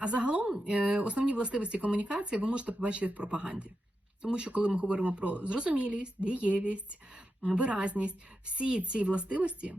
А загалом е, основні властивості комунікації ви можете побачити в пропаганді. Тому що коли ми говоримо про зрозумілість, дієвість, виразність, всі ці властивості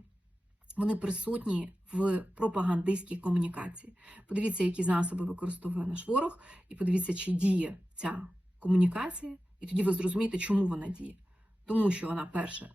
вони присутні в пропагандистській комунікації. Подивіться, які засоби використовує наш ворог, і подивіться, чи діє ця комунікація, і тоді ви зрозумієте, чому вона діє. Тому що вона, перше,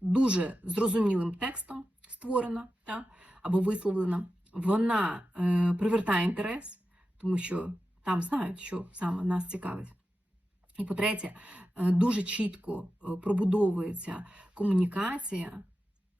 дуже зрозумілим текстом створена та, або висловлена, вона е, привертає інтерес, тому що там знають, що саме нас цікавить. І по-третє, е, дуже чітко е, пробудовується комунікація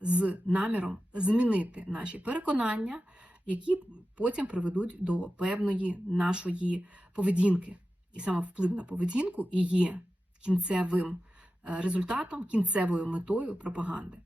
з наміром змінити наші переконання, які потім приведуть до певної нашої поведінки. І саме вплив на поведінку і є кінцевим е, результатом, кінцевою метою пропаганди.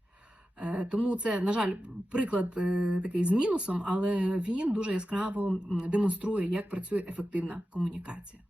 Е, Тому це, на жаль, приклад е, такий з мінусом, але він дуже яскраво демонструє, як працює ефективна комунікація.